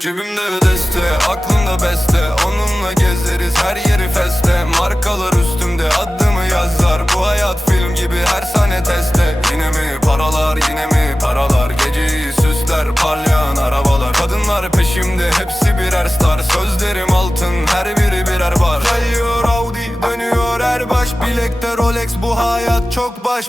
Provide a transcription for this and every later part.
Cebimde deste, aklımda beste. Onunla gezeriz her yeri feste. Markalar üstümde adımı yazar. Bu hayat film gibi her sahne teste. Yine mi paralar yine mi paralar? Geceyi süsler parlayan arabalar. Kadınlar peşimde hepsi birer star. Sözlerim altın her biri birer bar Geliyor Audi dönüyor her baş Bilekte Rolex bu hayat çok baş.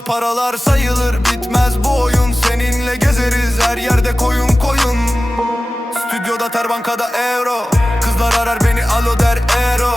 Paralar sayılır bitmez bu oyun Stüdyoda ter bankada euro. Kızlar arar beni alo der ero.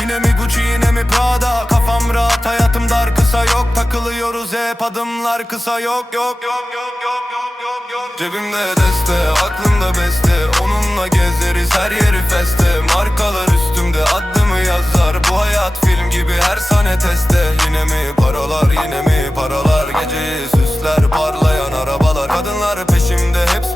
Yine mi Gucci yine mi Prada? Kafam rahat hayatım dar kısa yok. Takılıyoruz hep adımlar kısa. Yok yok yok yok yok yok yok yok. Cebimde deste aklımda beste. Onunla gezeriz her yeri feste. Markalar üstümde adımı yazar. Bu hayat film gibi her sahne teste. Yine mi paralar yine mi paralar? Geceyi süsler parlayan arabalar. Kadınlar peşimde hepsi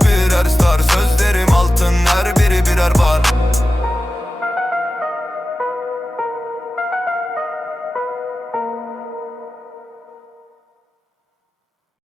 birer star. Sözde